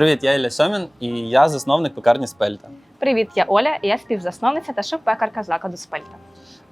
Привіт, я Ілля Сьомін і я засновник пекарні Спельта. Привіт, я Оля, і я співзасновниця та шеф-пекарка закладу Спельта.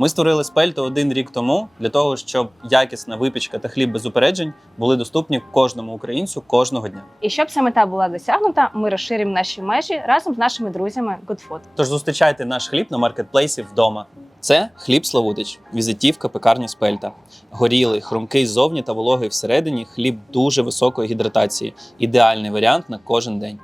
Ми створили Спельту один рік тому для того, щоб якісна випічка та хліб без упереджень були доступні кожному українцю кожного дня. І щоб ця мета була досягнута, ми розширимо наші межі разом з нашими друзями Good Food. Тож зустрічайте наш хліб на маркетплейсі вдома. Це хліб Славутич, візитівка пекарні Спельта. Горілий, хрумкий ззовні та вологий всередині хліб дуже високої гідратації. Ідеальний варіант на кожен день.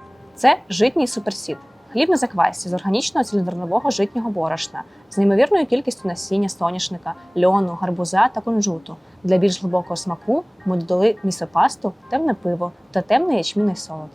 Це житній суперсід. Хліб на заквасці з органічного цільнозернового житнього борошна, з неймовірною кількістю насіння соняшника, льону, гарбуза та кунжуту. Для більш глибокого смаку ми додали місопасту, темне пиво та темний ячмінний солод.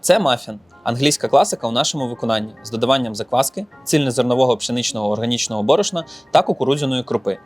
Це мафін, англійська класика у нашому виконанні з додаванням закваски, цільнозернового пшеничного органічного борошна та кукурудзяної крупи.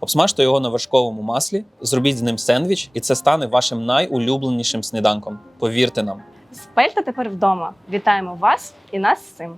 Обсмажте його на вершковому маслі, зробіть з ним сендвіч, і це стане вашим найулюбленішим сніданком. Повірте нам. Спельта тепер вдома. Вітаємо вас і нас з цим.